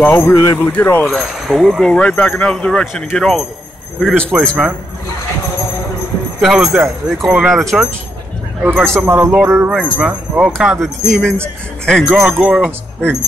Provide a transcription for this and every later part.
So I hope we were able to get all of that. But we'll go right back another direction and get all of it. Look at this place, man. What the hell is that? They calling that a church? It looks like something out of Lord of the Rings, man. All kinds of demons and gargoyles and,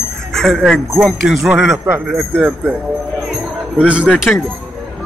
and, and grumpkins running up out of that damn thing. But this is their kingdom.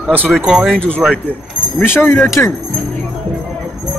That's what they call angels right there. Let me show you their kingdom.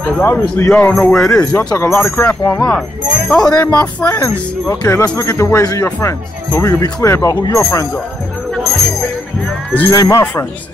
Because obviously y'all don't know where it is. Y'all talk a lot of crap online. Oh, they're my friends. Okay, let's look at the ways of your friends. So we can be clear about who your friends are. Because these ain't my friends.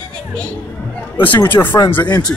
Let's see what your friends are into.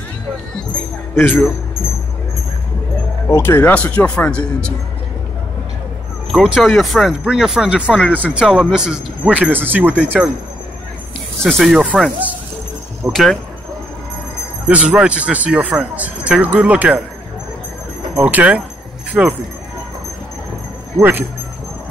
Israel. Okay, that's what your friends are into. Go tell your friends, bring your friends in front of this and tell them this is wickedness and see what they tell you. Since they're your friends. Okay? This is righteousness to your friends. Take a good look at it. Okay? Filthy. Wicked.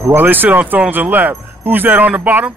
While they sit on thrones and laugh. Who's that on the bottom?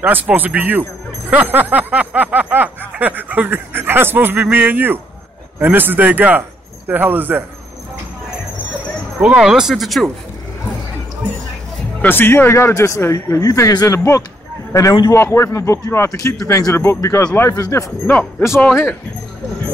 That's supposed to be you. That's supposed to be me and you. And this is their God. What the hell is that? Hold on, listen to the truth. Because see, you ain't got to just, uh, you think it's in the book, and then when you walk away from the book, you don't have to keep the things in the book because life is different. No, it's all here.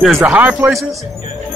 There's the high places,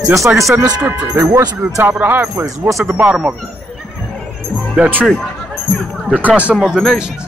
just like it said in the scripture. They worship at the top of the high places. What's at the bottom of it? That tree. The custom of the nations.